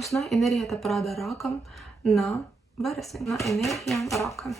Основна енергія та порада ракам на вересень. На енергія рака.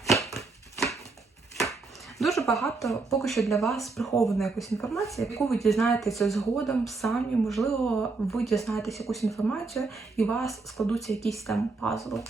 Дуже багато поки що для вас прихована якась інформація, яку ви дізнаєтеся згодом самі. Можливо, ви дізнаєтесь якусь інформацію і у вас складуться якісь там пазли.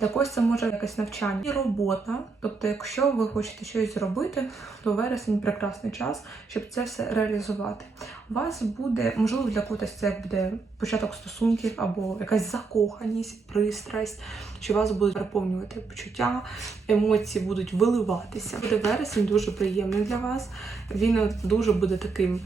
Для когось це може якесь навчання і робота. Тобто, якщо ви хочете щось зробити, то вересень прекрасний час, щоб це все реалізувати. У вас буде, можливо, для когось це буде початок стосунків або якась закоханість, пристрасть, що вас будуть переповнювати почуття, емоції будуть виливатися. Буде вересень дуже приємний для вас. Він дуже буде таким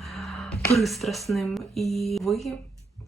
пристрасним, і ви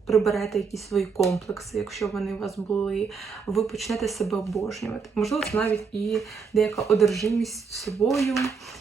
приберете якісь свої комплекси, якщо вони у вас були. Ви почнете себе обожнювати. Можливо, це навіть і деяка одержимість собою,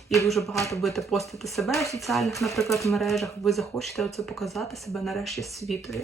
і дуже багато будете постити себе у соціальних, наприклад, мережах. Ви захочете оце показати себе нарешті світові.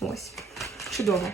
Ось чудово.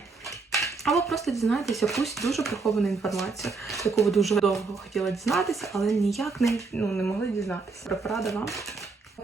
Або просто дізнаєтесь якусь дуже приховану інформацію, яку ви дуже довго хотіли дізнатися, але ніяк не, ну, не могли дізнатися. Порада вам.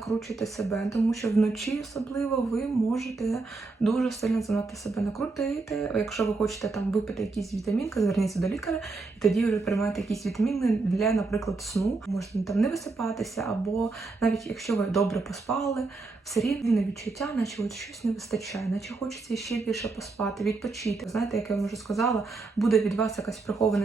Накручуйте себе, тому що вночі особливо ви можете дуже сильно занадто себе накрутити. Якщо ви хочете там випити якісь вітамінки, зверніться до лікаря, і тоді вже приймаєте якісь вітаміни для, наприклад, сну. Можете там не висипатися, або навіть якщо ви добре поспали, все рівно відчуття, наче от щось не вистачає, наче хочеться ще більше поспати, відпочити. Знаєте, як я вже сказала, буде від вас якась прихована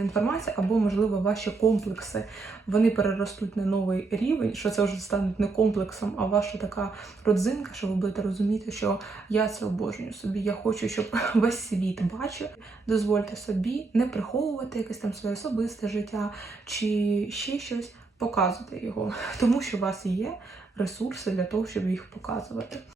інформація, або, можливо, ваші комплекси вони переростуть на новий рівень, що це вже стануть не комплексом, а ваша така родзинка, що ви будете розуміти, що я це обожнюю собі. Я хочу, щоб весь світ бачив. Дозвольте собі не приховувати якесь там своє особисте життя чи ще щось, показувати його, тому що у вас є ресурси для того, щоб їх показувати.